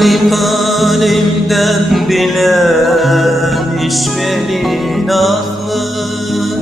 garip halimden bilen işverin aklı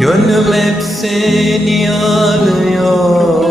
Gönlüm hep seni arıyor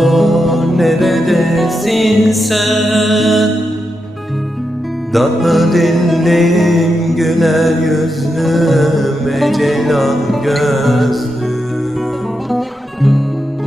Neredesin sen? Tatlı dillim güler yüzlüm Ecelan gözlüm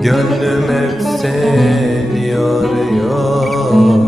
Gönlüm hep seni arıyor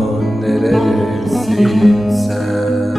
Neredesin sen?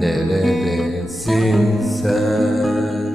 Neredesin sen?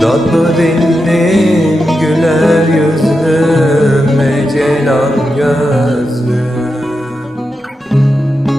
Tatlı dillim güler yüzlüm Ecelan gözlüm.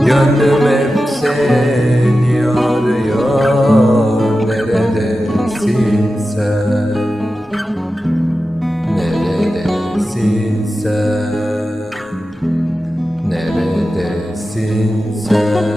Gönlüm hep seni arıyor Neredesin sen? Neredesin sen Neredesin sen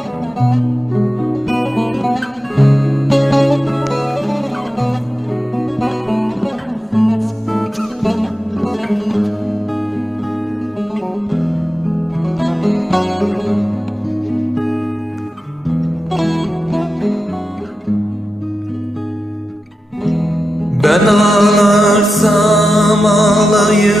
Ben ağlarsam ağlayıp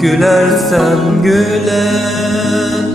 Gülersem güler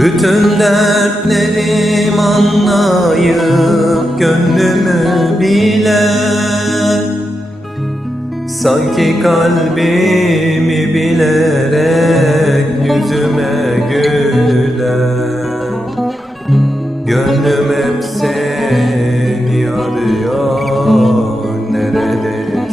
Bütün dertlerim anlayıp Gönlümü biler Sanki kalbimi bilerek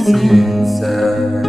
Neredesin sen?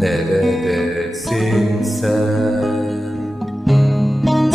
Neredesin sen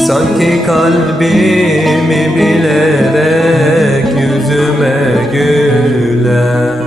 Sanki kalbimi bilerek Yüzüme güler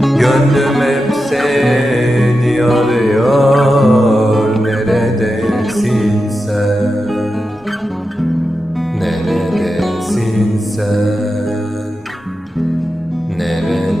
Gönlüm hep seni arıyor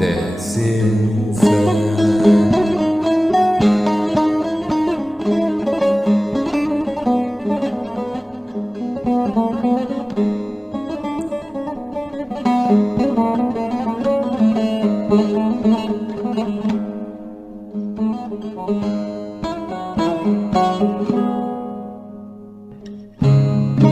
Neredesin sen?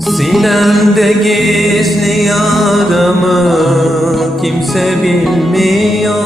Sinemde gizli yaramı kimse bilmiyor.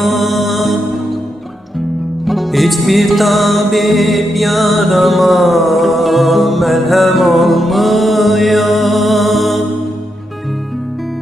Hiçbir tabip yarama merhem olmuyor.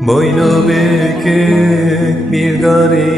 Boynu bükük bir garibim